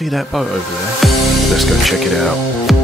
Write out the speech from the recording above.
See that boat over there? Let's go check it out.